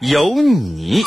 有你。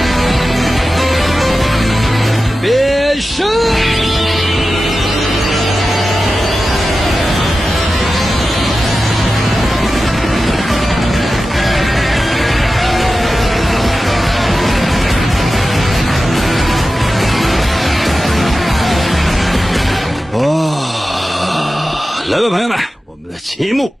各位，朋友们，我们的节目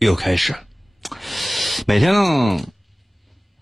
又开始了。每天呢，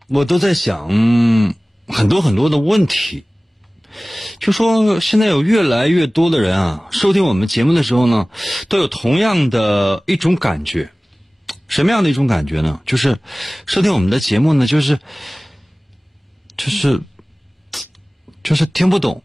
我都在想很多很多的问题。就说现在有越来越多的人啊，收听我们节目的时候呢，都有同样的一种感觉，什么样的一种感觉呢？就是收听我们的节目呢，就是就是就是听不懂。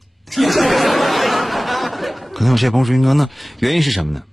可能有些朋友说：“云哥，那原因是什么呢？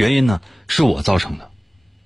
原因呢是我造成的。”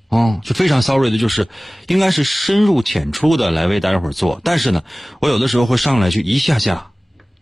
哦，就非常 sorry 的，就是应该是深入浅出的来为大家伙做，但是呢，我有的时候会上来就一下下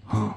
啊。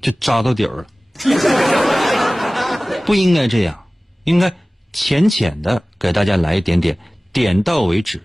就扎到底儿了，不应该这样，应该浅浅的给大家来一点点，点到为止。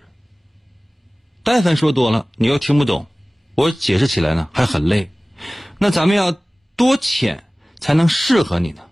但凡说多了，你又听不懂，我解释起来呢还很累。那咱们要多浅才能适合你呢？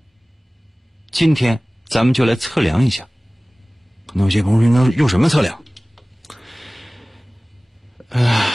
今天咱们就来测量一下。可能有些朋友说，那用什么测量？哎，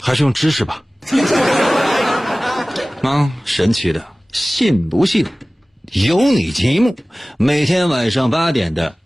还是用知识吧。啊，神奇的，信不信？有你节目，每天晚上八点的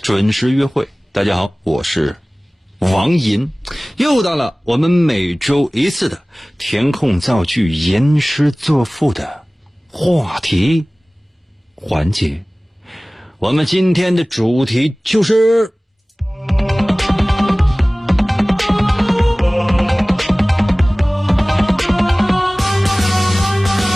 准时约会。大家好，我是王银，又到了我们每周一次的填空造句、吟诗作赋的话题环节。我们今天的主题就是。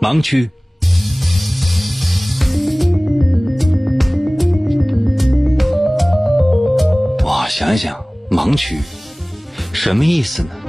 盲区。哇，想一想，盲区什么意思呢？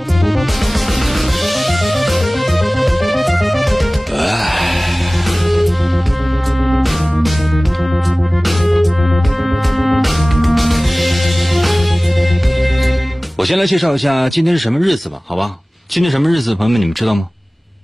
我先来介绍一下今天是什么日子吧，好吧？今天什么日子，朋友们，你们知道吗？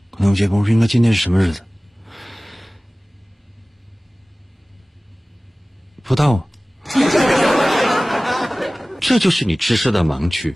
可能有些朋友说：“应该今天是什么日子？”不到啊，这就是你知识的盲区。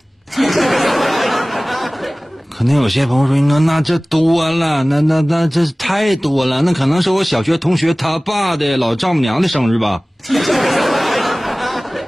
可能有些朋友说：“应该那这多了，那那那这太多了，那可能是我小学同学他爸的老丈母娘的生日吧。”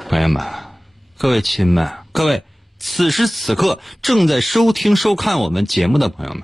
朋友们，各位亲们，各位此时此刻正在收听收看我们节目的朋友们。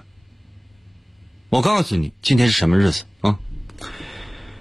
我告诉你，今天是什么日子啊？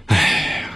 哎呀，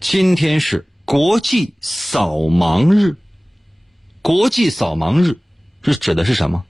今天是国际扫盲日。国际扫盲日是指的是什么？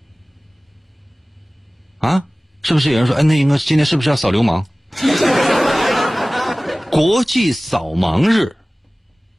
啊？是不是有人说，哎，那应该今天是不是要扫流氓？国际扫盲日，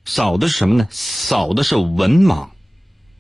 扫的是什么呢？扫的是文盲，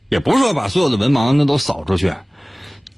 也不是说把所有的文盲那都扫出去。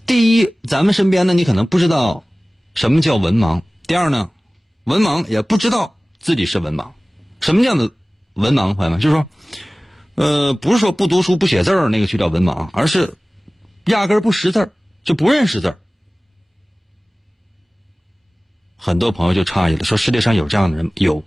第一，咱们身边呢，你可能不知道。什么叫文盲？第二呢，文盲也不知道自己是文盲。什么叫的文盲？朋友们，就是说，呃，不是说不读书不写字儿那个就叫文盲，而是压根儿不识字儿，就不认识字儿。很多朋友就诧异了，说世界上有这样的人有。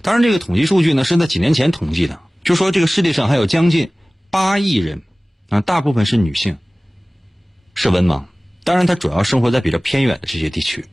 当然，这个统计数据呢是在几年前统计的，就说这个世界上还有将近八亿人啊，大部分是女性，是文盲。当然，他主要生活在比较偏远的这些地区，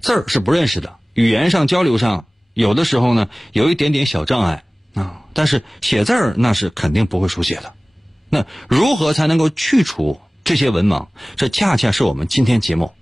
字儿是不认识的，语言上交流上，有的时候呢有一点点小障碍啊，但是写字儿那是肯定不会书写的。那如何才能够去除这些文盲？这恰恰是我们今天节目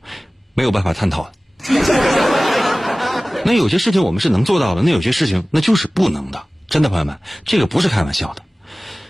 没有办法探讨的。那有些事情我们是能做到的，那有些事情那就是不能的。真的，朋友们，这个不是开玩笑的。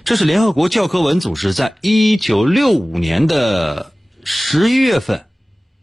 这是联合国教科文组织在一九六五年的十一月份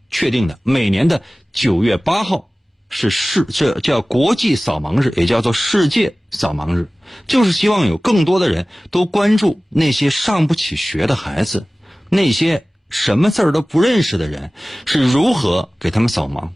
确定的，每年的九月八号是世这叫国际扫盲日，也叫做世界扫盲日，就是希望有更多的人都关注那些上不起学的孩子，那些什么字儿都不认识的人是如何给他们扫盲，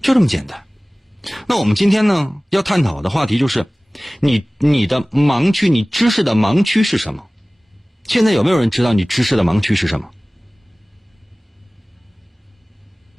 就这么简单。那我们今天呢要探讨的话题就是。你你的盲区，你知识的盲区是什么？现在有没有人知道你知识的盲区是什么？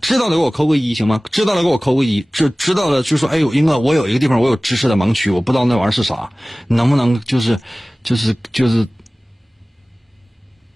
知道的给我扣个一行吗？知道的给我扣个一。知知道的就说，哎呦，英哥，我有一个地方我有知识的盲区，我不知道那玩意儿是啥，能不能就是就是就是，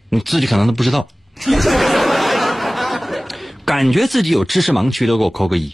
你自己可能都不知道，感觉自己有知识盲区的给我扣个一。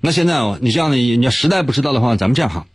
那现在你这样的，你要实在不知道的话，咱们这样哈。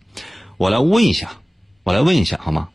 我来问一下，我来问一下好吗？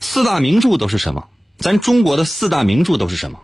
四大名著都是什么？咱中国的四大名著都是什么？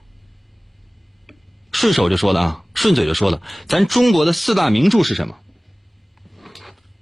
顺手就说了啊，顺嘴就说了，咱中国的四大名著是什么？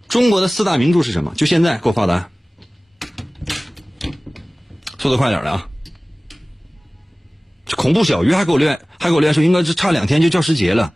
中国的四大名著是什么？就现在给我发答案，速度快点的啊！恐怖小鱼还给我练，还给我练说，应该是差两天就教师节了，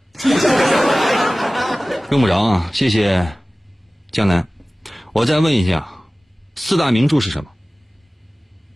用不着啊，谢谢。江南，我再问一下，四大名著是什么？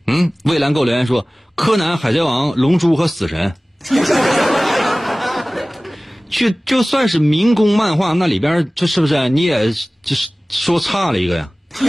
嗯，蔚蓝给我留言说，《柯南》《海贼王》《龙珠》和《死神》。就就算是民工漫画，那里边这是不是你也就是说差了一个呀？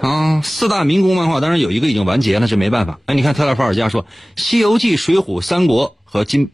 啊，四大民工漫画，当然有一个已经完结了，这没办法。哎，你看特拉法尔加说，《西游记》《水浒》《三国》和《金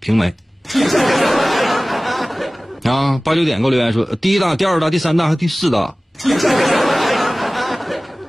瓶梅》。啊，八九点给我留言说，第一大、第二大、第三大和第四大。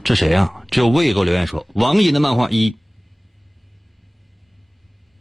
这谁呀？只有魏给我留言说，王寅的漫画一。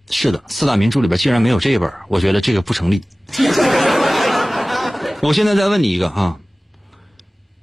是的，四大名著里边竟然没有这一本，我觉得这个不成立。我现在再问你一个啊，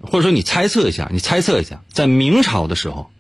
或者说你猜测一下，你猜测一下，在明朝的时候，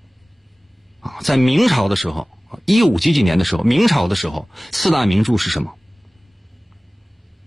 啊，在明朝的时候，一五几几年的时候，明朝的时候，四大名著是什么？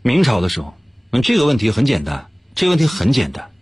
明朝的时候。嗯，这个问题很简单，这个问题很简单，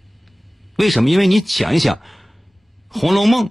为什么？因为你想一想，《红楼梦》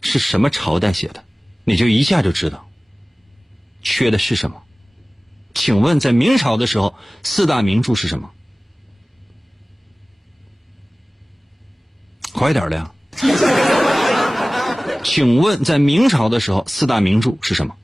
是什么朝代写的，你就一下就知道，缺的是什么。请问，在明朝的时候，四大名著是什么？快点的呀！请问，在明朝的时候，四大名著是什么？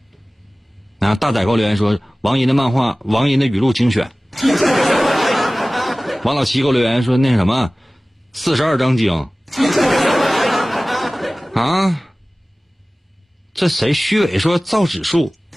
啊，大仔给我留言说，王寅的漫画，王寅的语录精选。王老七给我留言说：“那什么，四十二章经啊？这谁？虚伪说造纸术。”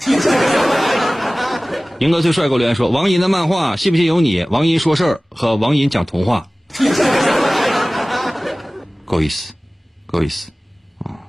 赢哥最帅给我留言说：“王银的漫画，信不信由你。”王银说事儿和王银讲童话，够意思，够意思啊！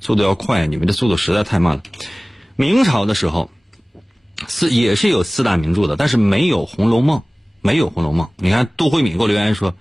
速度要快，你们的速度实在太慢了。明朝的时候，四也是有四大名著的，但是没有《红楼梦》。没有《红楼梦》，你看杜慧敏给我留言说，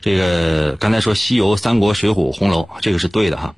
这个刚才说西游、三国、水浒、红楼，这个是对的哈。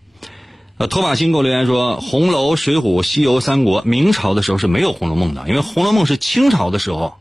呃，托马星给我留言说，红楼、水浒、西游、三国，明朝的时候是没有《红楼梦》的，因为《红楼梦》是清朝的时候。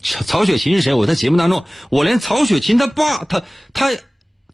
曹雪芹是谁？我在节目当中，我连曹雪芹他爸，他他，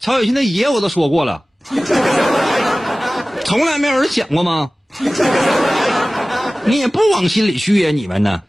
曹雪芹他爷我都说过了，从来没有人讲过吗？你也不往心里去呀，你们呢？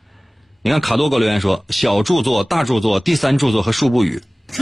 你看卡多哥留言说：“小著作、大著作、第三著作和数不语。”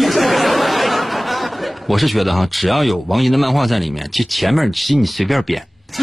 我是觉得哈，只要有王寅的漫画在里面，就前面其实你随便编，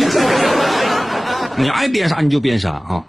你爱编啥你就编啥哈。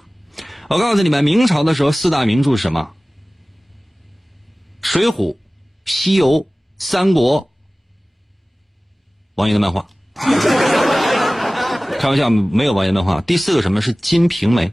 我告诉你们，明朝的时候四大名著是什么？《水浒》《西游》《三国》。王寅的漫画，开玩笑，没有王寅漫画。第四个什么是《金瓶梅》？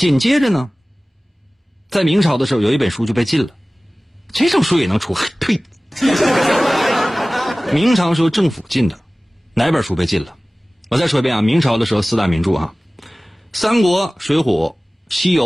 紧接着呢，在明朝的时候，有一本书就被禁了。这种书也能出？呸！明朝时候政府禁的，哪本书被禁了？我再说一遍啊，明朝的时候四大名著啊，《三国》《水浒》《西游》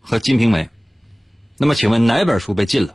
和《金瓶梅》。那么，请问哪本书被禁了？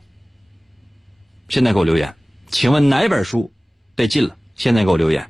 现在给我留言。请问哪本书被禁了？现在给我留言。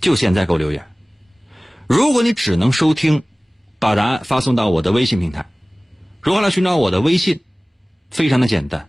就现在给我留言。如果你只能收听，把答案发送到我的微信平台。如何来寻找我的微信？非常的简单，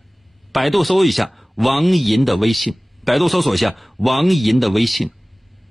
百度搜一下王银的微信，百度搜索一下王银的微信，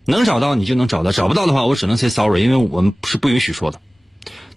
能找到你就能找到，找不到的话我只能 say sorry，因为我们是不允许说的。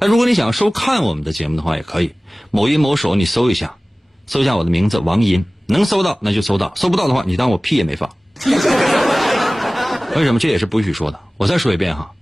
但如果你想要收看我们的节目的话，也可以，某音某手你搜一下，搜一下我的名字王银，能搜到那就搜到，搜不到的话你当我屁也没放。为什么？这也是不许说的。我再说一遍哈，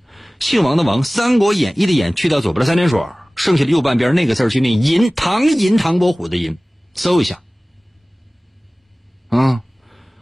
姓王的王，《三国演义》的演去掉左边的三点水，剩下的右半边那个字儿就念银，唐银，唐伯虎的银，搜一下。啊，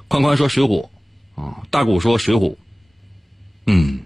宽宽说水浒，啊，大古说水浒，嗯，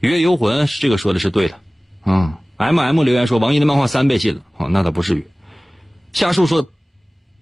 雨夜游魂这个说的是对的，啊，M M 留言说王一的漫画三被禁了，哦，那倒不至于。夏树说，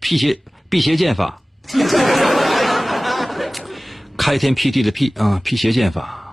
辟邪辟邪剑法。开天辟地的辟啊，辟邪剑法，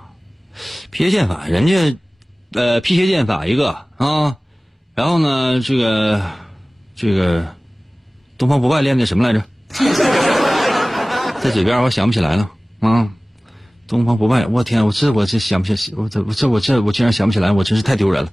辟邪剑法，人家，呃，辟邪剑法一个啊，然后呢，这个，这个，东方不败练的什么来着？在嘴边我想不起来了啊，东方不败，我天，我这我这想不起，我这我这我这我竟然想不起来，我真是太丢人了。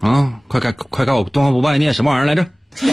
啊，快看快告诉我，东方不败念什么玩意儿来着？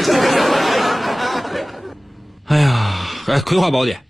哎呀，哎，葵花宝典。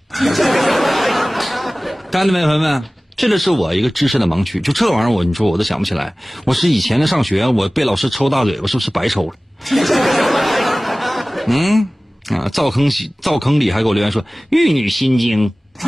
看到没，朋友们，这个是我一个知识的盲区。就这玩意儿，我你说我都想不起来。我是以前的上学，我被老师抽大嘴巴，是不是白抽了？嗯，啊，灶坑里灶坑里还给我留言说《玉女心经》。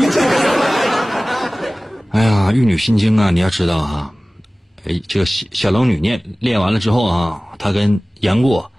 哎呀，《玉女心经》啊，你要知道啊，哎，这个小小龙女念练完了之后啊，她跟杨过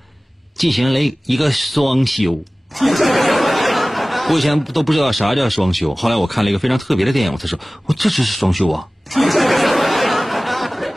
进行了一个双修。我以前都不知道啥叫双休，后来我看了一个非常特别的电影，我才说，我这就是双休啊！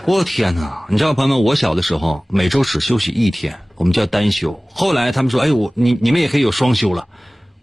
我天哪！你知道朋友们，我小的时候每周只休息一天，我们叫单休。后来他们说，哎，我你你们也可以有双休了，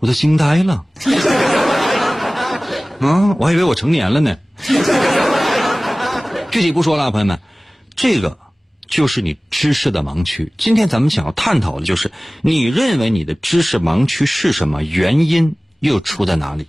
我都惊呆了。啊，我还以为我成年了呢。具体不说了，朋友们，这个就是你知识的盲区。今天咱们想要探讨的就是，你认为你的知识盲区是什么原因？又出在哪里？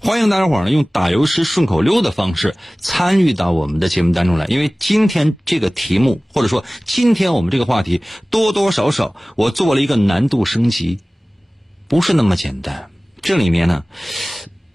欢迎大家伙呢用打油诗顺口溜的方式参与到我们的节目当中来。因为今天这个题目，或者说今天我们这个话题，多多少少我做了一个难度升级，不是那么简单。这里面呢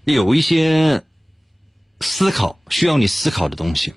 有一些思考需要你思考的东西。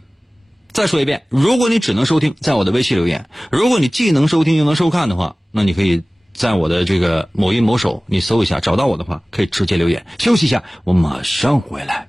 再说一遍，如果你只能收听，在我的微信留言；如果你既能收听又能收看的话，那你可以。在我的这个某音某手，你搜一下，找到我的话，可以直接留言。休息一下，我马上回来。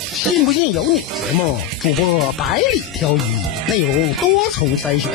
信不信由你。节目主播百里挑一，内容多重筛选，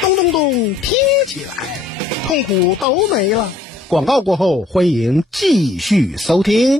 咚咚咚听起来，痛苦都没了。广告过后，欢迎继续收听。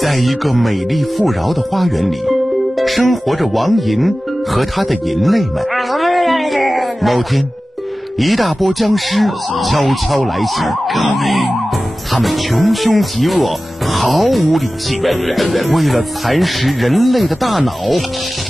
在一个美丽富饶的花园里，生活着王银和他的银类们。某天。一大波僵尸悄悄来袭，他们穷凶极恶，毫无理性，为了蚕食人类的大脑，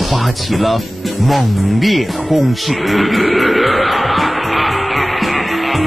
发起了猛烈的攻势。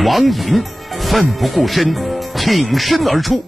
王银奋不顾身，挺身而出，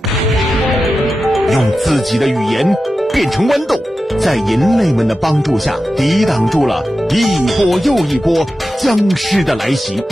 用自己的语言变成豌豆。在人类们的帮助下，抵挡住了一波又一波僵尸的来袭。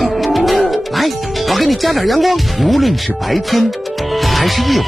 来，我给你加点阳光。无论是白天，还是夜晚；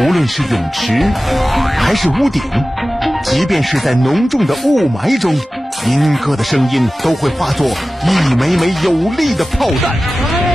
无论是泳池，还是屋顶；即便是在浓重的雾霾中，银哥的声音都会化作一枚枚有力的炮弹。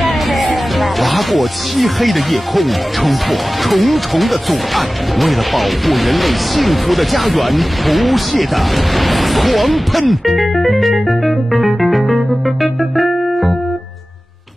划过漆黑的夜空，冲破重重的阻碍，为了保护人类幸福的家园，不懈的狂喷。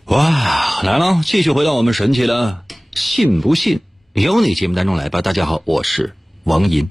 哇，来了，继续回到我们神奇的“信不信由你”节目当中来吧。大家好，我是王银，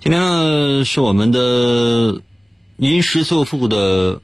今天呢是我们的吟诗作赋的。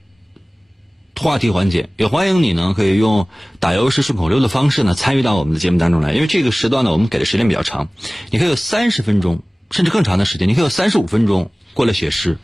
话题环节也欢迎你呢，可以用打油诗顺口溜的方式呢参与到我们的节目当中来。因为这个时段呢，我们给的时间比较长，你可以有三十分钟甚至更长的时间，你可以有三十五分钟过来写诗。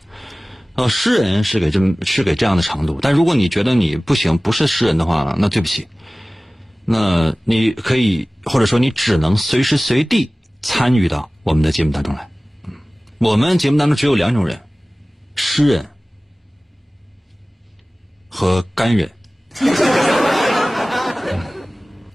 呃，诗人是给这么是给这样的长度，但如果你觉得你不行，不是诗人的话，那对不起，那你可以或者说你只能随时随地参与到我们的节目当中来。我们节目当中只有两种人：诗人和干人。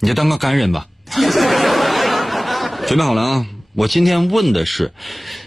你就当个干人吧。准备好了啊！我今天问的是，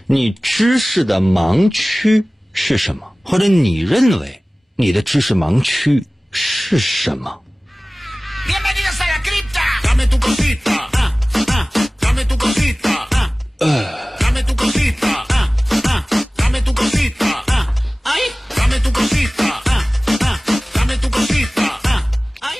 你知识的盲区是什么？或者你认为你的知识盲区是什么？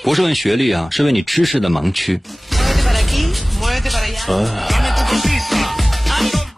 不是问学历啊，是问你知识的盲区。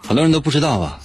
很多人都不知道吧？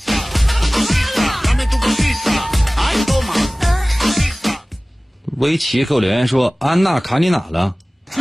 围棋给我留言说：“安娜卡你哪了？”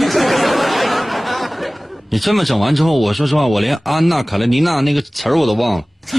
你这么整完之后，我说实话，我连安娜卡列尼娜那个词儿我都忘了。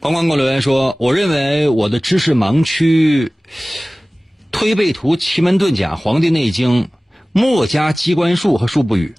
关关给我留言说：“我认为我的知识盲区，推背图、奇门遁甲、黄帝内经、墨家机关术和术不语。”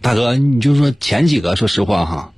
大哥，你就说前几个，说实话哈，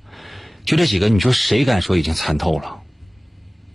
就这几个，你说谁敢说已经参透了？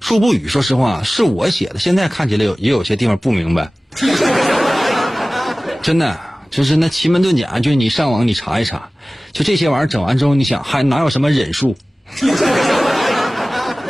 术不语，说实话是我写的，现在看起来有也有些地方不明白。真的，就是那奇门遁甲，就是你上网你查一查，就这些玩意儿整完之后，你想还哪有什么忍术？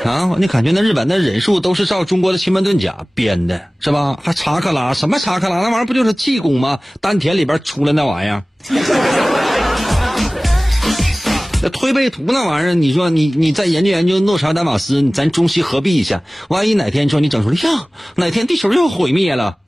啊，你感觉那日本的忍术都是照中国的奇门遁甲编的，是吧？还查克拉什么查克拉？那玩意儿不就是气功吗？丹田里边出来那玩意儿。那推背图那玩意儿，你说你你再研究研究诺查丹马斯，咱中西合璧一下，万一哪天说你整出来呀，哪天地球又毁灭了，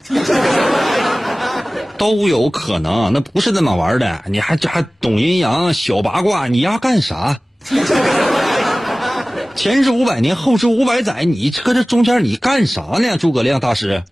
都有可能。那不是那么玩的，你还这还懂阴阳小八卦，你要干啥？前知五百年，后知五百载，你搁这中间你干啥呢？诸葛亮大师。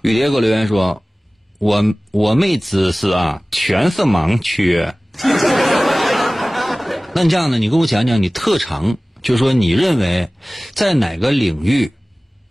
雨蝶给我留言说：“我我妹子是啊，全是盲区。那你这样呢？你跟我讲讲你特长，就是说你认为在哪个领域，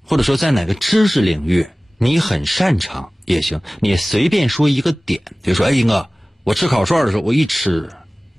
或者说在哪个知识领域你很擅长也行。你随便说一个点，比如说，哎，英哥，我吃烤串的时候，我一吃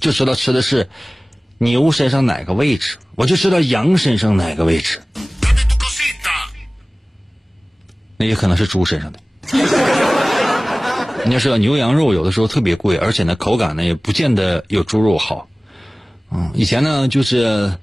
就知道吃的是牛身上哪个位置，我就知道羊身上哪个位置。”那也可能是猪身上的。你要知道，牛羊肉有的时候特别贵，而且呢，口感呢也不见得有猪肉好。嗯，以前呢就是，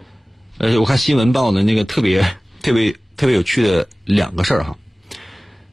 呃，我看新闻报的那个特别特别特别有趣的两个事儿哈。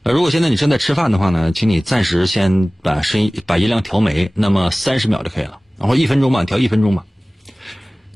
呃，如果现在你正在吃饭的话呢，请你暂时先把声音把音量调没，那么三十秒就可以了，然后一分钟吧，调一分钟吧。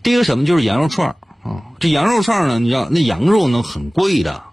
第一个什么就是羊肉串啊，这羊肉串呢，你知道那羊肉呢很贵的，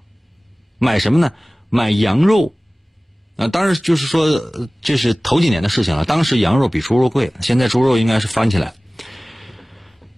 买什么呢？买羊肉，啊，当然就是说这是头几年的事情了。当时羊肉比猪肉贵，现在猪肉应该是翻起来。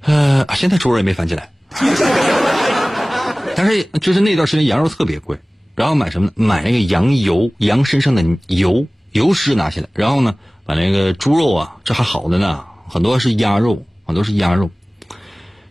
呃，现在猪肉也没翻起来。但是就是那段时间羊肉特别贵，然后买什么呢？买那个羊油，羊身上的油油脂拿起来，然后呢，把那个猪肉啊，这还好的呢，很多是鸭肉，很多是鸭肉，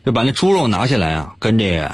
就把那猪肉拿下来啊，跟这个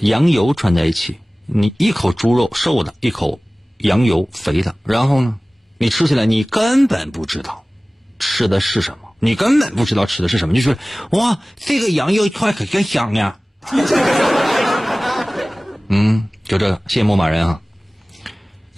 羊油串在一起。你一口猪肉瘦的，一口羊油肥的，然后呢，你吃起来你根本不知道吃的是什么，你根本不知道吃的是什么，就是哇，这个羊肉串可真香呀！嗯，就这个，谢谢牧马人啊，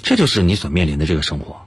这就是你所面临的这个生活。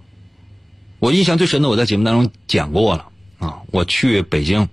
我印象最深的，我在节目当中讲过了啊，我去北京，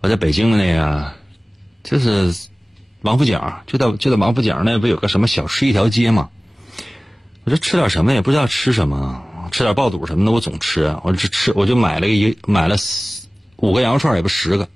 我在北京的那个就是。王府井就在就在王府井那不有个什么小吃一条街吗？我这吃点什么也不知道吃什么，吃点爆肚什么的我总吃，我这吃我就买了一买了五个羊肉串也不十个，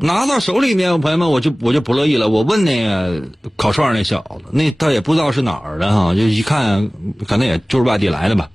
拿到手里面，朋友们我就我就不乐意了。我问那个烤串那小子，那他也不知道是哪儿的哈，就一看可能也就是外地来的吧，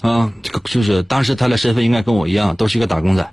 啊，这个就是当时他的身份应该跟我一样，都是一个打工仔，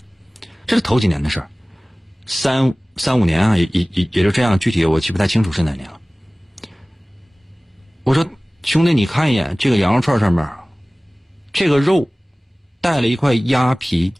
这是头几年的事儿。三三五年啊，也也也也就这样，具体我记不太清楚是哪年了。我说兄弟，你看一眼这个羊肉串上面，这个肉带了一块鸭皮，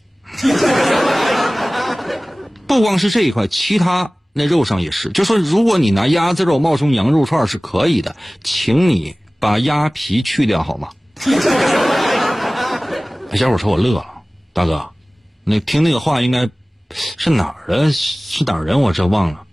不光是这一块，其他那肉上也是。就说如果你拿鸭子肉冒充羊肉串是可以的，请你把鸭皮去掉好吗？小伙说：“我乐了，大哥，那听那个话应该是哪儿的？是哪儿人？我这忘了。”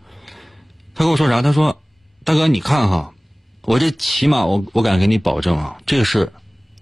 他跟我说啥？他说：“大哥，你看哈，我这起码我我敢给你保证啊，这个是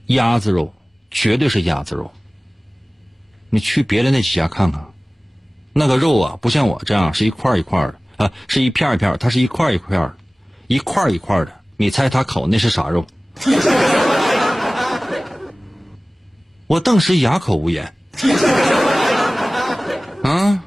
鸭子肉，绝对是鸭子肉。你去别的那几家看看，那个肉啊，不像我这样是一块一块的啊，是一片一片，它是一块一块的，一块一块的。你猜他口那是啥肉？” 我顿时哑口无言。啊！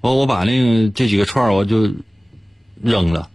我我把那个这几个串我就扔了。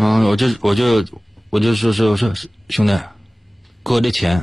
啊！我就我就我就说说说兄弟，哥这钱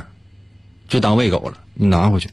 就当喂狗了，你拿回去。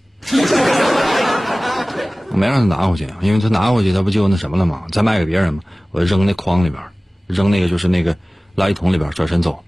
没让他拿回去，因为他拿回去他不就那什么了吗？再卖给别人吗？我扔那筐里边，扔那个就是那个垃圾桶里边，转身走。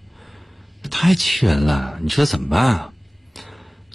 太气人了！你说怎么办啊？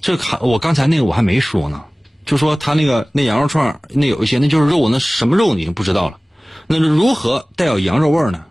这还我刚才那个我还没说呢，就说他那个那羊肉串那有一些那就是肉，那什么肉你就不知道了，那是如何带有羊肉味呢？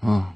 啊，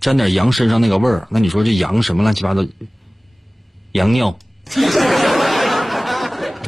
沾点羊身上那个味儿，那你说这羊什么乱七八糟？羊尿？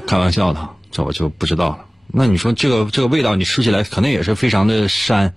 开玩笑的，这我就不知道了。那你说这个这个味道，你吃起来可能也是非常的膻，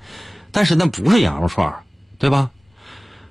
但是那不是羊肉串对吧？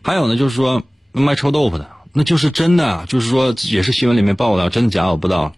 还有呢，就是说卖臭豆腐的。那就是真的，就是说也是新闻里面报道，真的假我不知道。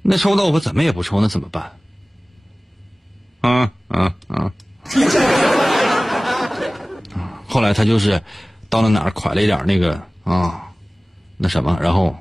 那臭豆腐怎么也不臭，那怎么办？啊啊啊！后来他就是到了哪儿蒯了一点那个啊，那什么，然后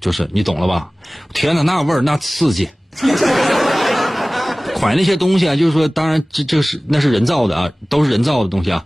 就是你懂了吧？天哪，那味儿那刺激！款那些东西啊，就是说，当然这这是那是人造的啊，都是人造的东西啊。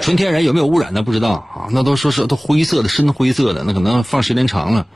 纯天然有没有污染呢？不知道啊，那都说是都灰色的、深灰色的，那可能放时间长了，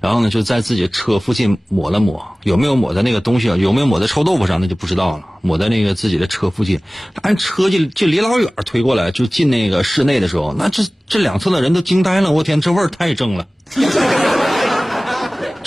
然后呢就在自己车附近抹了抹，有没有抹在那个东西啊？有没有抹在臭豆腐上？那就不知道了。抹在那个自己的车附近，按车就就离老远推过来，就进那个室内的时候，那这这两侧的人都惊呆了。我天，这味儿太正了！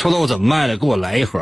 臭豆腐怎么卖的？给我来一盒！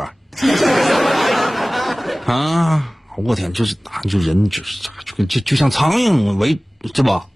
啊！我天，就是就人就是就就就像苍蝇围，这不？啊！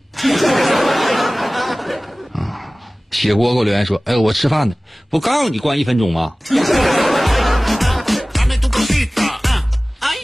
铁锅给我留言说：“哎，我吃饭呢，不告诉你关一分钟吗？”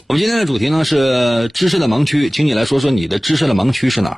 我们今天的主题呢是知识的盲区，请你来说说你的知识的盲区是哪？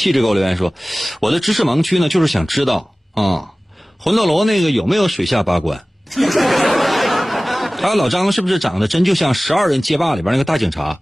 气质给我留言说：“我的知识盲区呢，就是想知道啊，魂斗罗那个有没有水下八关？”还有老张是不是长得真就像《十二人街霸》里边那个大警察？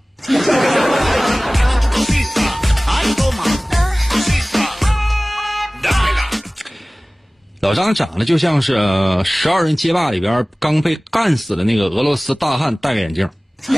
老张长得就像是《十二人街霸》里边刚被干死的那个俄罗斯大汉，戴个眼镜，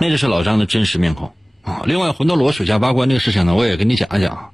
那就是老张的真实面孔啊！另外，魂斗罗水下八关这个事情呢，我也跟你讲一讲。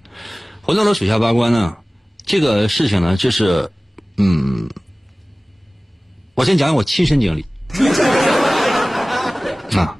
魂斗罗水下八关呢，这个事情呢，就是嗯。我先讲讲我亲身经历。啊，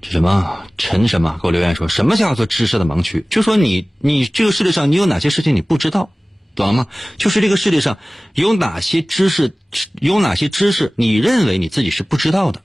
这什么陈什么给我留言说什么叫做知识的盲区？就说你你这个世界上你有哪些事情你不知道，懂了吗？就是这个世界上有哪些知识，有哪些知识你认为你自己是不知道的。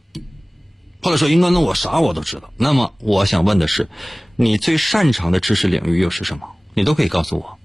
或者说，应该那我啥我都知道。那么我想问的是，你最擅长的知识领域又是什么？你都可以告诉我，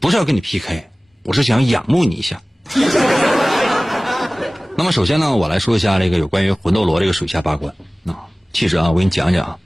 不是要跟你 PK，我是想仰慕你一下。那么首先呢，我来说一下这个有关于魂斗罗这个水下八关啊。其实啊，我给你讲讲啊。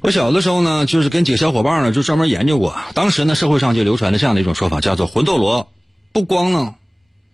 我小的时候呢，就是跟几个小伙伴呢，就专门研究过。当时呢，社会上就流传着这样的一种说法，叫做魂斗罗不光呢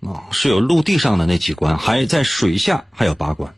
啊是有陆地上的那几关，还在水下还有八关。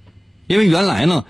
因为原来呢，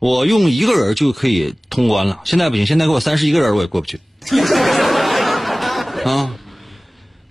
我用一个人就可以通关了，现在不行，现在给我三十一个人我也过不去。啊，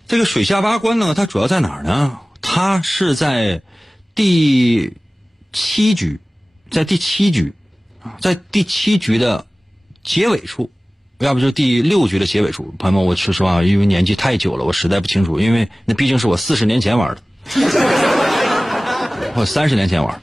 这个水下八关呢，它主要在哪儿呢？它是在第七局，在第七局，在第七局的结尾处，要不就第六局的结尾处。朋友们，我说实话，因为年纪太久了，我实在不清楚，因为那毕竟是我四十年前玩的。我三十年前玩，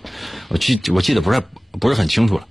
我记我记得不是不是很清楚了。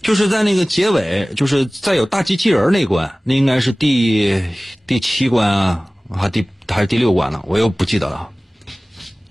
就是在那个结尾，就是在有大机器人那关，那应该是第第七关啊，还第还是第六关呢？我又不记得了。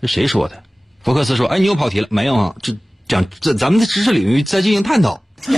这谁说的？福克斯说：“哎，你又跑题了。”没有啊，这讲这咱们的知识领域在进行探讨。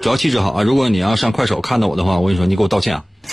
主要气质好啊！如果你要上快手看到我的话，我跟你说，你给我道歉啊！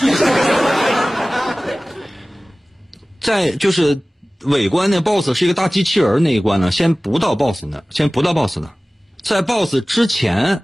在就是尾关那 BOSS 是一个大机器人那一关呢，先不到 BOSS 那，先不到 BOSS 那。在 BOSS 之前，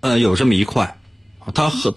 呃，有这么一块，它和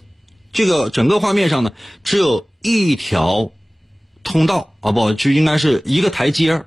这个整个画面上呢，只有一条通道啊，不，就应该是一个台阶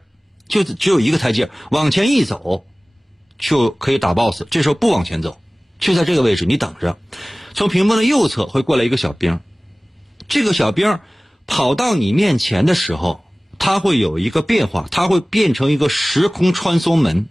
就只有一个台阶往前一走，就可以打 BOSS。这时候不往前走，就在这个位置，你等着。从屏幕的右侧会过来一个小兵，这个小兵跑到你面前的时候，它会有一个变化，它会变成一个时空穿梭门。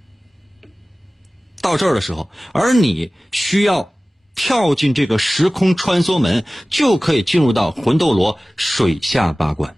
到这儿的时候，而你需要跳进这个时空穿梭门，就可以进入到魂斗罗水下八关。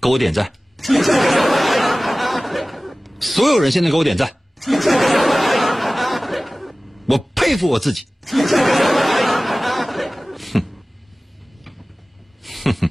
给我点赞！所有人现在给我点赞！我佩服我自己。哼，哼哼。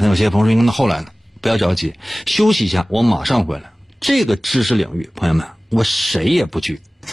可能有些朋友说：“那后来呢？”不要着急，休息一下，我马上回来。这个知识领域，朋友们，我谁也不惧。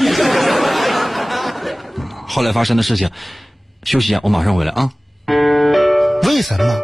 后来发生的事情，休息一下，我马上回来啊。为什么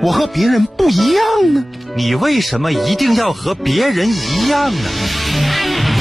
我和别人不一样呢？你为什么一定要和别人一样呢？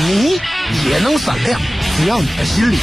你也能闪亮，只要你的心里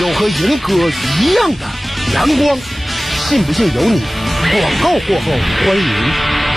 有和银哥一样的阳光。信不信由你。广告过后，欢迎。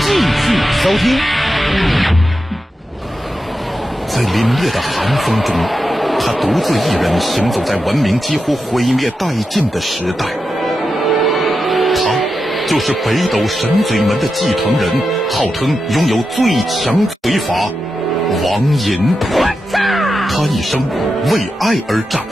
继续收听，在凛冽的寒风中，他独自一人行走在文明几乎毁灭殆尽的时代。他就是北斗神嘴门的继承人，号称拥有最强嘴法——王银。他一生为爱而战，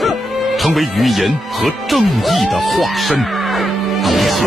成为语言和正义的化身。一切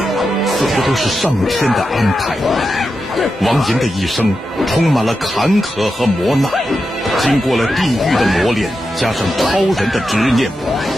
似乎都是上天的安排。王银的一生充满了坎坷和磨难，经过了地狱的磨练，加上超人的执念，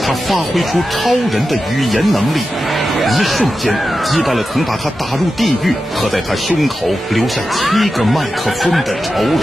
他发挥出超人的语言能力，一瞬间击败了曾把他打入地狱和在他胸口留下七个麦克风的仇人。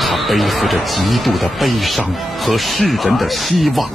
他背负着极度的悲伤和世人的希望，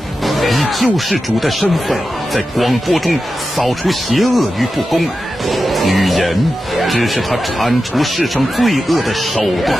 以救世主的身份，在广播中扫除邪恶与不公。语言只是他铲除世上罪恶的手段，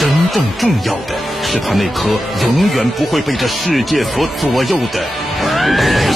真正重要的是他那颗永远不会被这世界所左右的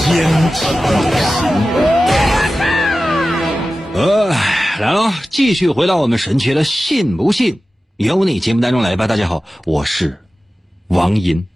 坚强心。呃，来了，继续回到我们神奇的“信不信由你”节目当中来吧。大家好，我是王银，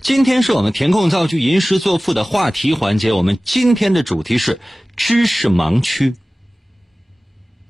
今天是我们填空造句、吟诗作赋的话题环节。我们今天的主题是知识盲区。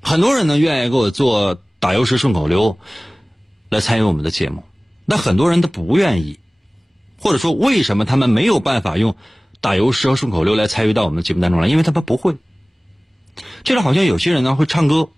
很多人呢愿意给我做打油诗顺口溜，来参与我们的节目，那很多人都不愿意，或者说为什么他们没有办法用打油诗和顺口溜来参与到我们的节目当中来？因为他们不会。就是好像有些人呢会唱歌，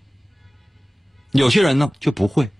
有些人呢就不会，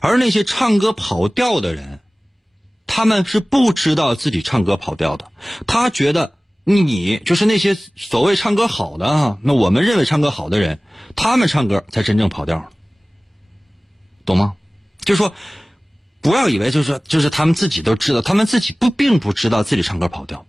而那些唱歌跑调的人，他们是不知道自己唱歌跑调的，他觉得。你就是那些所谓唱歌好的啊，那我们认为唱歌好的人，他们唱歌才真正跑调，懂吗？就说不要以为就是就是他们自己都知道，他们自己不并不知道自己唱歌跑调，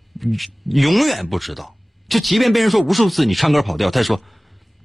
永远不知道。就即便被人说无数次你唱歌跑调，他说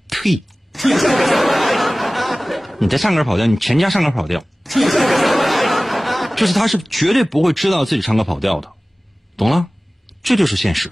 呸，你在唱歌跑调，你全家唱歌跑调，就是他是绝对不会知道自己唱歌跑调的，懂了？这就是现实。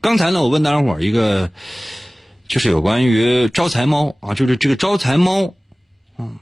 刚才呢，我问大家伙儿一个，就是有关于招财猫啊，就是这个招财猫，嗯，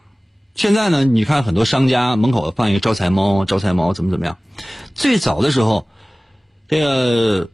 现在呢，你看很多商家门口放一个招财猫，招财猫怎么怎么样？最早的时候，这个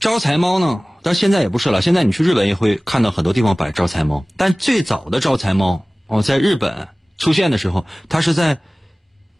招财猫呢，但现在也不是了。现在你去日本也会看到很多地方摆招财猫，但最早的招财猫哦，在日本出现的时候，它是在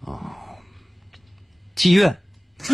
啊妓院。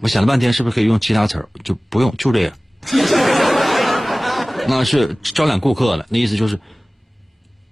我想了半天，是不是可以用其他词儿？就不用，就这样。那是招揽顾客了，那意思就是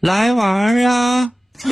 来玩儿啊。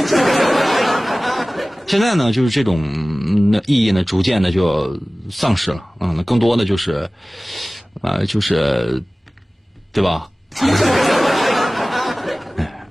现在呢，就是这种嗯那意义呢，逐渐的就丧失了。嗯，那更多的就是，啊、就是，对吧？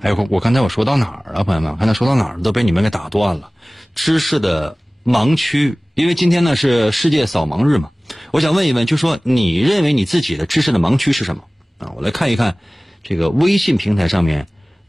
哎，我我刚才我说到哪儿了，朋友们？我刚才说到哪儿都被你们给打断了。知识的盲区，因为今天呢是世界扫盲日嘛，我想问一问，就说你认为你自己的知识的盲区是什么？啊，我来看一看这个微信平台上面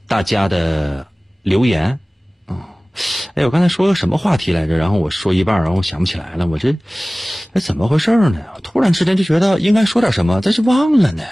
大家的留言啊。哎，我刚才说个什么话题来着？然后我说一半，然后我想不起来了。我这，哎，怎么回事呢？突然之间就觉得应该说点什么，但是忘了呢。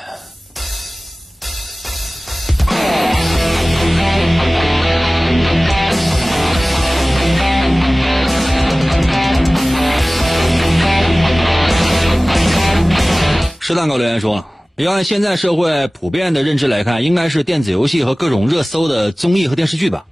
吃蛋糕留言说：“要按现在社会普遍的认知来看，应该是电子游戏和各种热搜的综艺和电视剧吧。”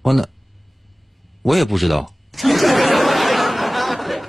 我那，我也不知道。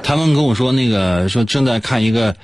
他们跟我说那个说正在看一个，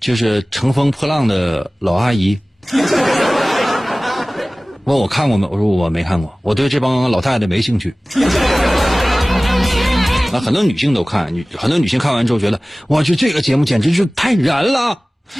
就是乘风破浪的老阿姨。问我看过没？我说我没看过，我对这帮老太太没兴趣。很多女性都看，女很多女性看完之后觉得，我去这个节目简直是太燃了。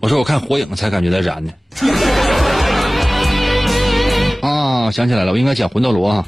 我说我看火影才感觉到燃呢。啊，想起来了，我应该讲魂斗罗啊。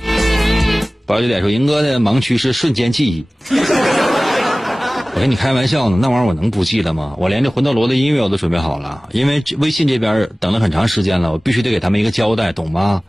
八九点说，银哥的盲区是瞬间记忆。我跟你开玩笑呢，那玩意儿我能不记得吗？我连这魂斗罗的音乐我都准备好了，因为微信这边等了很长时间了，我必须得给他们一个交代，懂吗？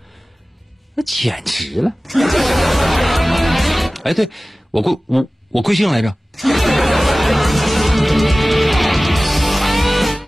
那简直了！哎，对我贵我我贵姓来着？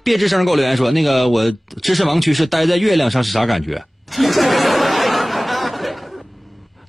别吱声给我留言说，那个我知识盲区是待在月亮上是啥感觉？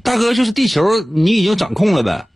大哥，就是地球你已经掌控了呗。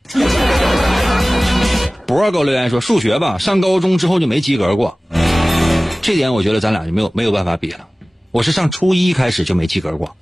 博儿给我留言说数学吧，上高中之后就没及格过，这点我觉得咱俩就没有没有办法比了。我是上初一开始就没及格过。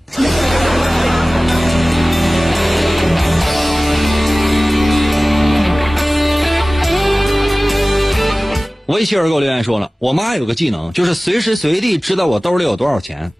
维希尔给我留言说了，我妈有个技能，就是随时随地知道我兜里有多少钱，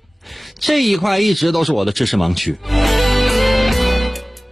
这一块一直都是我的知识盲区。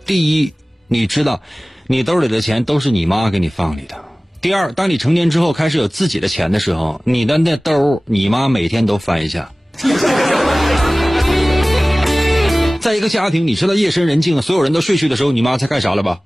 第一，你知道，你兜里的钱都是你妈给你放里的。第二，当你成年之后开始有自己的钱的时候，你的那兜你妈每天都翻一下。在一个家庭，你知道夜深人静，所有人都睡去的时候，你妈在干啥了吧？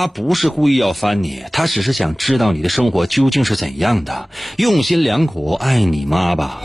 他不是故意要翻你，他只是想知道你的生活究竟是怎样的，用心良苦，爱你妈吧。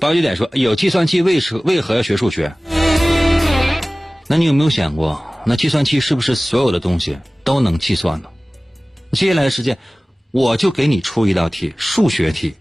八九点说有计算器为什为何要学数学？那你有没有想过，那计算器是不是所有的东西都能计算呢？接下来的时间，我就给你出一道题，数学题。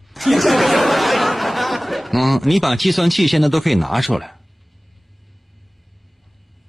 嗯，你把计算器现在都可以拿出来，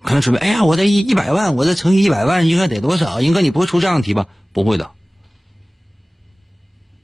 可能准备，哎呀，我这一一百万，我这乘以一百万应该得多少？英哥，你不会出这样的题吧？不会的，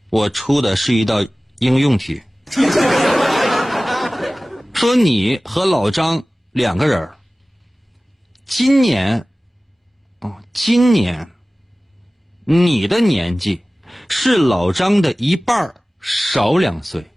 我出的是一道应用题。说你和老张两个人，今年，哦，今年，你的年纪是老张的一半少两岁。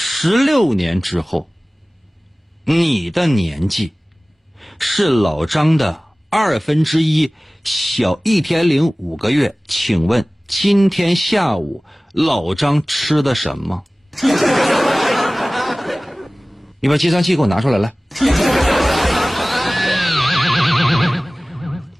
十六年之后，你的年纪是老张的二分之一小一天零五个月。请问今天下午老张吃的什么？你把计算器给我拿出来，来，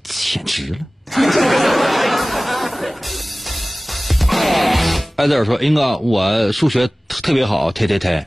简直了！艾泽尔说：“英哥，我数学特别好，推推推，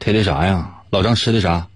推推啥呀？老张吃的啥？”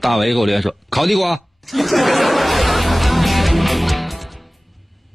大伟给我留言说：“烤地瓜。”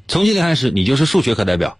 从今天开始，你就是数学课代表。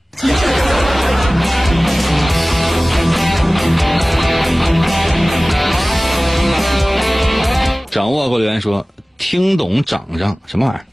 掌握给我留言说：“听懂掌上什么玩意儿？”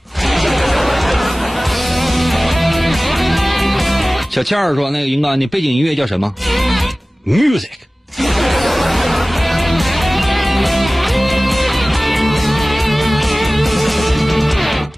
小倩儿说：“那个云哥，你背景音乐叫什么？”Music。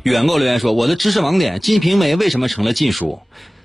远购留言说：“我的知识盲点，《金瓶梅》为什么成了禁书？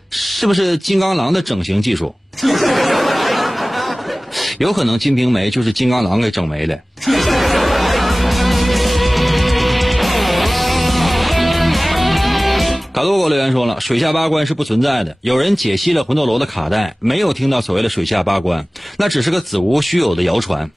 是不是金刚狼的整形技术？有可能《金瓶梅》就是金刚狼给整没了。”卡多给我留言说了：“水下八关是不存在的，有人解析了魂斗罗的卡带，没有听到所谓的水下八关，那只是个子无虚有的谣传。”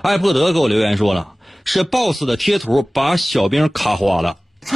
艾珀德给我留言说了：“是 BOSS 的贴图把小兵卡花了。”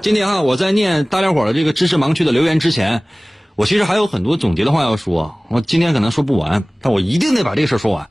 今天啊，我在念大家伙的这个知识盲区的留言之前，我其实还有很多总结的话要说。我今天可能说不完，但我一定得把这个事说完。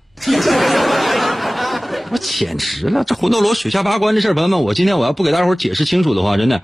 我简直了，这魂斗罗水下八关这事儿，朋友们，我今天我要不给大伙儿解释清楚的话，真的，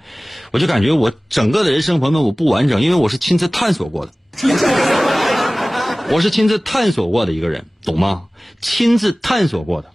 我就感觉我整个的人生，朋友们，我不完整，因为我是亲自探索过的。我是亲自探索过的一个人，懂吗？亲自探索过的。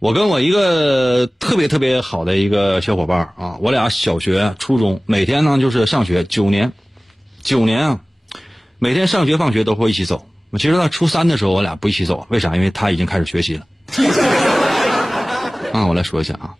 我跟我一个特别特别好的一个小伙伴啊，我俩小学、初中每天呢就是上学九年，九年啊，每天上学放学都会一起走。其实到初三的时候，我俩不一起走，为啥？因为他已经开始学习了。啊，我来说一下啊，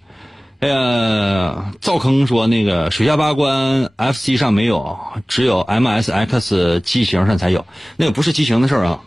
哎呀，灶坑说那个水下八关 FC 上没有，只有 MSX 机型上才有，那个不是机型的事儿啊。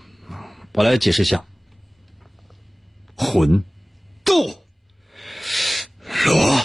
我来解释一下，魂。斗罗，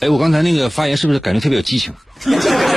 哎，我刚才那个发言是不是感觉特别有激情？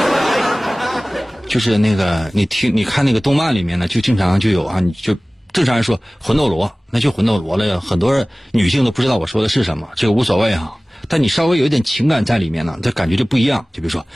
就是那个你听你看那个动漫里面呢，就经常就有啊，你就正常人说魂斗罗，那就魂斗罗了呀。很多女性都不知道我说的是什么，这个无所谓啊。但你稍微有一点情感在里面呢，这感觉就不一样。就比如说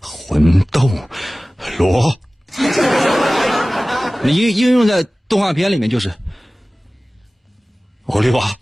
魂斗。罗，你应应用在动画片里面就是奥利瓦。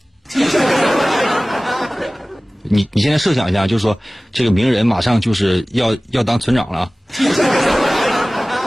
你你现在设想一下，就是说这个鸣人马上就是要要当村长了，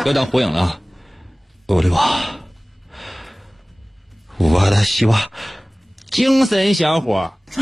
要当火影了，奥利瓦，我的希望，精神小伙。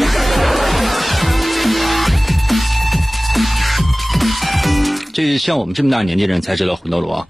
这像我们这么大年纪的人才知道魂斗罗。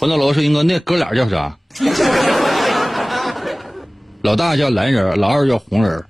魂斗罗说：“英哥，那哥俩叫啥？老大叫蓝人，老二叫红人。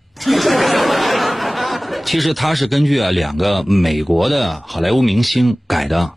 其实他是根据啊两个美国的好莱坞明星改的，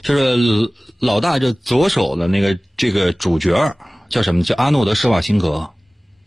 就是老大就左手的那个这个主角叫什么？叫阿诺德施瓦辛格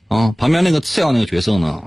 啊，旁边那个次要那个角色呢？”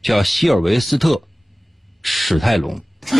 叫希尔维斯特·史泰龙，朋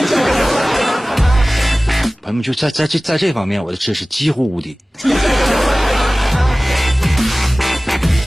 友们就在在这在这方面，我的知识几乎无敌。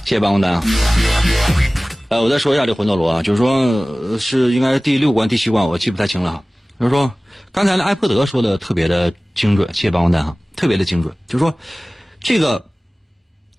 谢谢办公单。呃，我再说一下这魂斗罗啊，就是说是应该是第六关、第七关，我记不太清了哈。就是说，刚才那埃珀德说的特别的精准，谢谢办公单哈，特别的精准。就是说，这个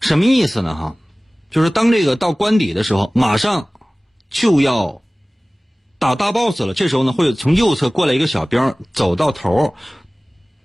什么意思呢？哈，就是当这个到关底的时候，马上。就要打大 boss 了，这时候呢，会从右侧过来一个小兵，走到头，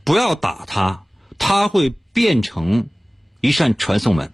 不要打他，他会变成一扇传送门。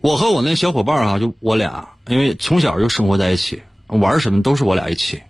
我和我那小伙伴啊，就我俩，因为从小就生活在一起，玩什么都是我俩一起，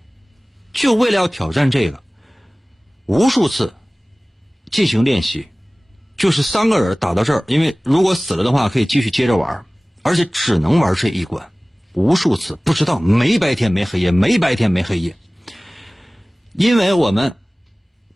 就为了要挑战这个，无数次进行练习，就是三个人打到这儿，因为如果死了的话，可以继续接着玩。而且只能玩这一关，无数次不知道没白天没黑夜，没白天没黑夜。因为我们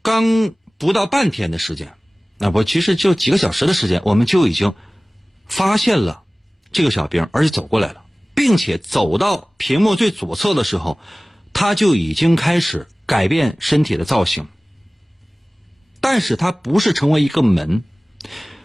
刚不到半天的时间，那不其实就几个小时的时间，我们就已经发现了这个小兵，而且走过来了，并且走到屏幕最左侧的时候，他就已经开始改变身体的造型。但是它不是成为一个门，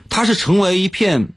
它是成为一片。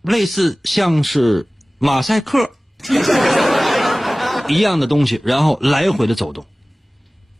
类似像是马赛克 一样的东西，然后来回的走动，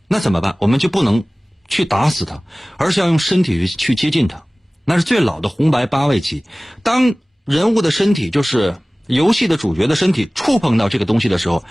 那怎么办？我们就不能去打死它，而是要用身体去接近它。那是最老的红白八位机。当人物的身体，就是游戏的主角的身体，触碰到这个东西的时候，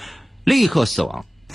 立刻死亡。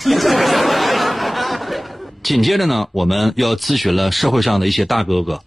紧接着呢，我们要咨询了社会上的一些大哥哥。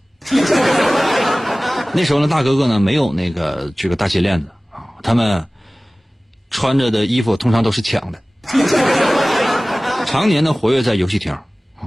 那时候呢，大哥哥呢没有那个这个大金链子啊，他们穿着的衣服通常都是抢的，常年的活跃在游戏厅啊，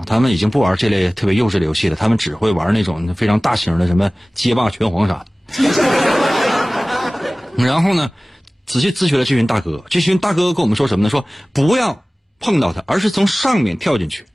他们已经不玩这类特别幼稚的游戏了，他们只会玩那种非常大型的什么街霸、拳皇啥的。然后呢，仔细咨询了这群大哥，这群大哥跟我们说什么呢？说不要碰到他，而是从上面跳进去。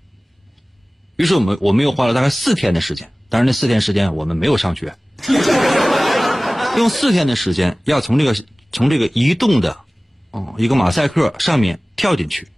于是我们我们又花了大概四天的时间，当然那四天时间我们没有上学，用四天的时间要从这个从这个移动的哦一个马赛克上面跳进去。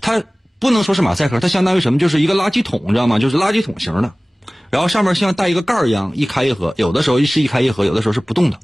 它不能说是马赛克，它相当于什么？就是一个垃圾桶，你知道吗？就是垃圾桶型的，然后上面像带一个盖儿一样，一开一合，有的时候是一开一合，有的时候是不动的。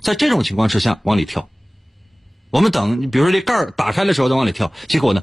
在这种情况之下往里跳，我们等，比如说这盖儿打开的时候再往里跳，结果呢，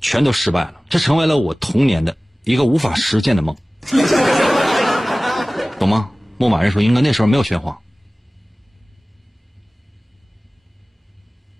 全都失败了。这成为了我童年的一个无法实现的梦，懂吗？牧马人说，应该那时候没有拳皇，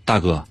大哥，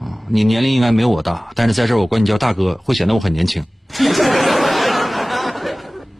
啊，你年龄应该没有我大，但是在这儿我管你叫大哥，会显得我很年轻。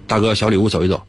大哥，小礼物走一走。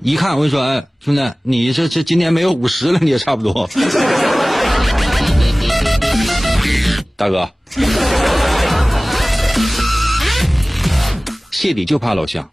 一看我就说，哎，兄弟，你这这今年没有五十了，你也差不多。大哥，谢底就怕老乡。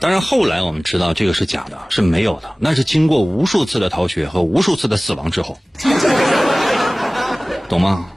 当然，后来我们知道这个是假的，是没有的，那是经过无数次的逃学和无数次的死亡之后，懂吗？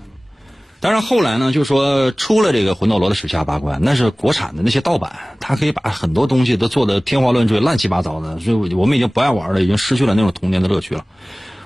当然后来呢，就说出了这个魂斗罗的水下八关，那是国产的那些盗版，它可以把很多东西都做的天花乱坠、乱七八糟的，所以我们已经不爱玩了，已经失去了那种童年的乐趣了。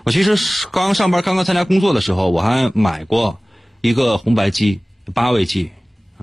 我其实刚上班、刚刚参加工作的时候，我还买过一个红白机八位机，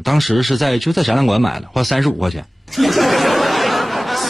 当时是在就在展览馆买的，花三十五块钱，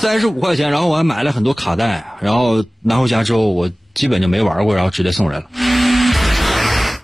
三十五块钱，然后我还买了很多卡带，然后拿回家之后，我基本就没玩过，然后直接送人了。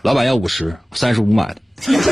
老板要五十，三十五买的。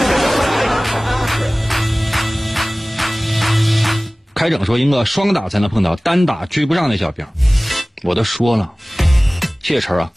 开整说：“英哥，双打才能碰到，单打追不上那小兵。”我都说了，谢谢晨啊，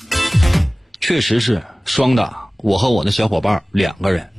确实是双打。我和我的小伙伴两个人，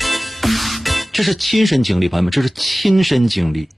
这是亲身经历，朋友们，这是亲身经历，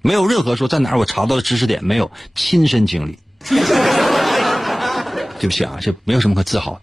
没有任何说在哪儿我查到的知识点，没有亲身经历。对不起啊，这没有什么可自豪。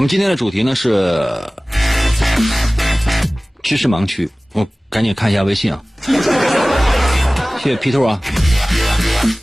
我们今天的主题呢是知识盲区，我赶紧看一下微信啊。谢谢皮头啊，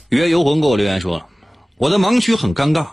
月游魂给我留言说，我的盲区很尴尬，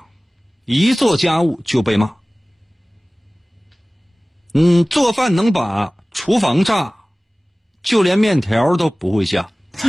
一做家务就被骂。嗯，做饭能把厨房炸，就连面条都不会下。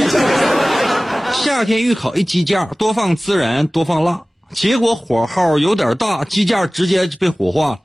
夏天预烤一鸡架，多放孜然，多放辣。结果火候有点大，鸡架直接被火化了。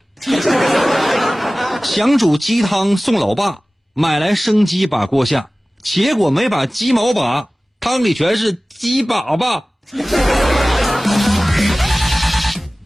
想煮鸡汤送老爸，买来生鸡把锅下，结果没把鸡毛拔，汤里全是鸡粑粑。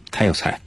太有才，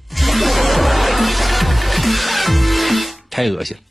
太恶心了。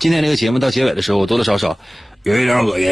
今天这个节目到结尾的时候，多多少少有一点恶心。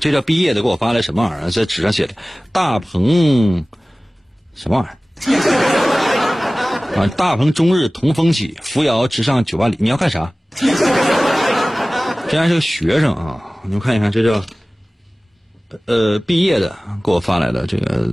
这叫毕业的给我发来什么玩意儿？在纸上写的“大鹏”什么玩意儿？啊，大鹏终日同风起，扶摇直上九万里。你要干啥？这还是个学生啊！你们看一看，这叫呃毕业的给我发来的这个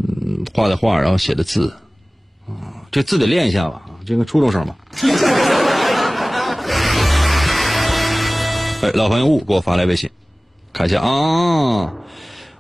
画的画，然后写的字啊，这字得练一下吧？这个初中生吧。哎，老朋友雾给我发来微信。看一下啊，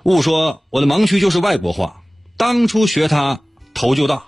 雾说我的盲区就是外国话。当初学它头就大，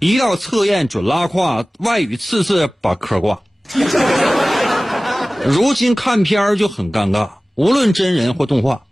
一到测验准拉胯，外语次次把科挂。如今看片儿就很尴尬，无论真人或动画，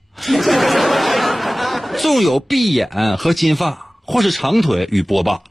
纵有闭眼和金发，或是长腿与波霸，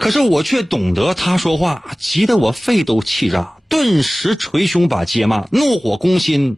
可是我却懂得他说话，急得我肺都气炸，顿时捶胸把街骂，怒火攻心。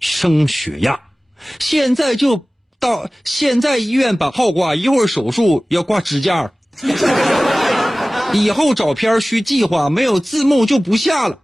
升血压，现在就到现在医院把号挂，一会儿手术要挂支架。以后找片需计划，没有字幕就不下了。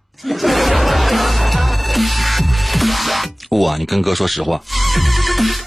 哇，你跟哥说实话，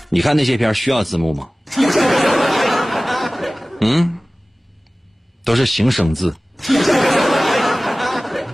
你看那些片需要字幕吗？嗯，都是形声字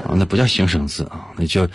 啊，那不叫形声字啊，那叫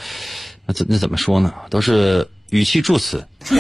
那怎那怎么说呢？都是语气助词。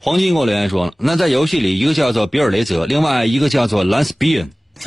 黄金给我留言说：“那在游戏里，一个叫做比尔雷泽，另外一个叫做兰斯比恩。”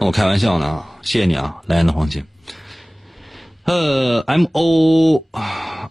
我开玩笑呢啊！谢谢你啊，莱恩的黄金。呃，M O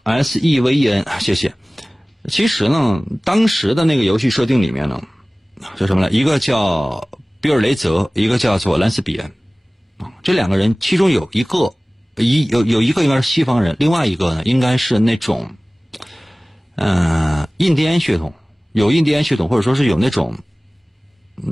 S E V E N，谢谢。其实呢，当时的那个游戏设定里面呢，叫什么呢？一个叫比尔雷泽，一个叫做兰斯比恩。这两个人，其中有一个一有有一个应该是西方人，另外一个呢，应该是那种。嗯，印第安血统有印第安血统，或者说是有那种，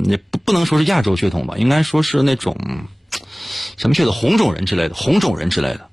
也不不能说是亚洲血统吧，应该说是那种什么血统，红种人之类的，红种人之类的。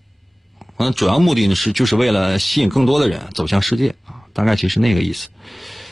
嗯，主要目的呢是就是为了吸引更多的人走向世界啊，大概其实那个意思。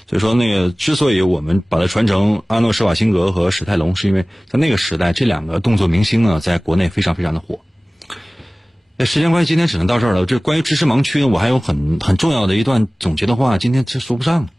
所以说，那个之所以我们把它传承阿诺施瓦辛格和史泰龙，是因为在那个时代，这两个动作明星呢，在国内非常非常的火。那时间关系，今天只能到这儿了。这关于知识盲区，我还有很很重要的一段总结的话，今天这说不上。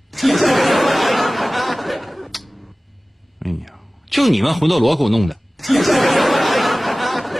哎呀，就你们魂斗罗给我弄的！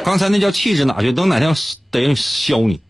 刚才那叫气质哪去？等哪天得削你！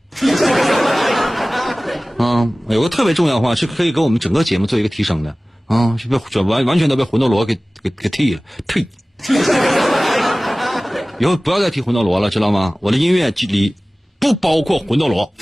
啊，有个特别重要的话是可以给我们整个节目做一个提升的啊，就被完完全都被魂斗罗给给给替了，退！以后不要再提魂斗罗了，知道吗？我的音乐里。不包括魂斗罗，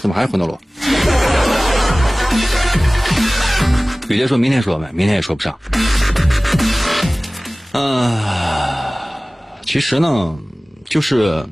怎么还是魂斗罗？雨杰说明天说呗，明天也说不上。嗯，其实呢，就是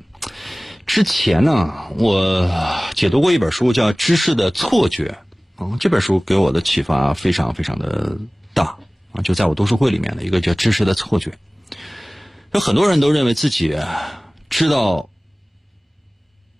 之前呢，我解读过一本书，叫《知识的错觉》。嗯，这本书给我的启发非常非常的大啊！就在我读书会里面的一个叫《知识的错觉》，有很多人都认为自己。知道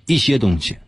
一些东西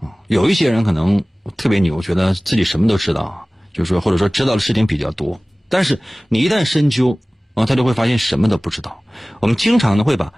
啊，有一些人可能特别牛，觉得自己什么都知道，就是说或者说知道的事情比较多。但是你一旦深究啊，他就会发现什么都不知道。我们经常呢会把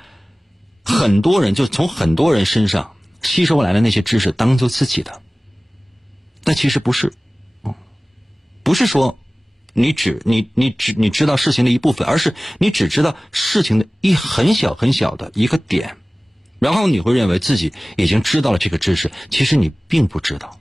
很多人就从很多人身上吸收来的那些知识当做自己的，但其实不是，不是说你只你你只你知道事情的一部分，而是你只知道事情的一很小很小的一个点，然后你会认为自己已经知道了这个知识，其实你并不知道。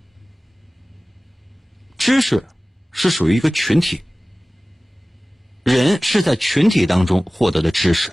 知识是属于一个群体，人是在群体当中获得的知识，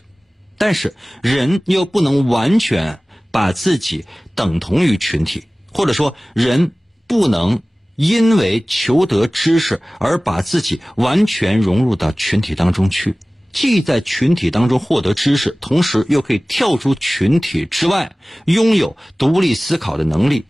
但是人又不能完全把自己等同于群体，或者说人不能。因为求得知识而把自己完全融入到群体当中去，既在群体当中获得知识，同时又可以跳出群体之外，拥有独立思考的能力，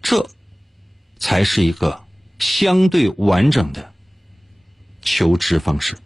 这才是一个相对完整的求知方式。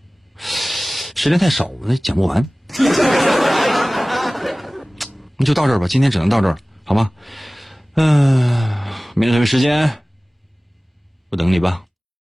时间太少，我讲不完，就到这儿吧。今天只能到这儿，好吗？嗯，明天同一时间。我等你吧。